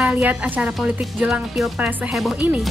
Pernah lihat acara politik jelang pilpres seheboh ini?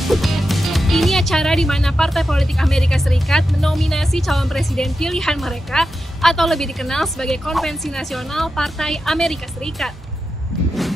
Ini acara di mana partai politik Amerika Serikat menominasi calon presiden pilihan mereka atau lebih dikenal sebagai Konvensi Nasional Partai Amerika Serikat.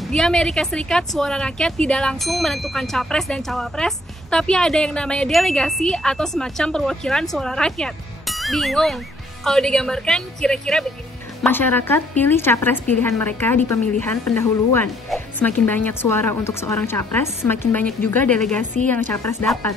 Di Amerika Serikat, suara rakyat tidak langsung menentukan capres dan cawapres, tapi ada yang namanya delegasi atau semacam perwakilan suara rakyat. Bingung? Kalau digambarkan, kira-kira begini. Masyarakat pilih capres pilihan mereka di pemilihan pendahuluan. Semakin banyak suara untuk seorang capres, semakin banyak juga delegasi yang capres dapat.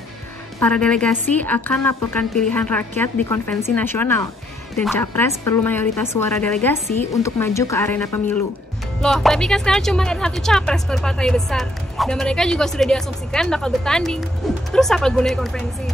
Para delegasi akan laporkan pilihan rakyat di konvensi nasional, dan capres perlu mayoritas suara delegasi untuk maju ke arena pemilu. Loh, tapi kan sekarang cuma ada satu capres per partai besar, dan mereka juga sudah diasumsikan bakal bertanding. Terus apa gunanya konvensi?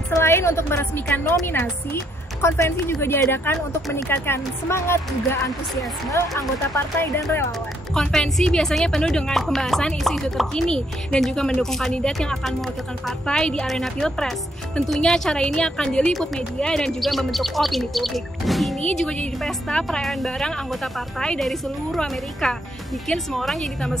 Selain untuk meresmikan nominasi, konvensi juga diadakan untuk meningkatkan semangat juga antusiasme anggota partai dan relawan. Konvensi biasanya penuh dengan pembahasan isu-isu terkini dan juga mendukung kandidat yang akan mewakilkan partai di arena pilpres. Tentunya acara ini akan diliput media dan juga membentuk opini publik. Ini juga jadi pesta perayaan barang anggota partai dari seluruh Amerika. Bikin semua orang jadi tambah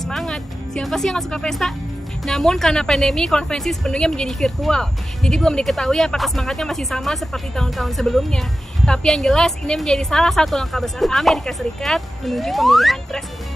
semangat. Siapa sih yang gak suka pesta? Namun karena pandemi, konvensi sepenuhnya menjadi virtual. Jadi belum diketahui apakah semangatnya masih sama seperti tahun-tahun sebelumnya. Tapi yang jelas ini menjadi salah satu langkah besar Amerika Serikat menuju pemilihan presiden.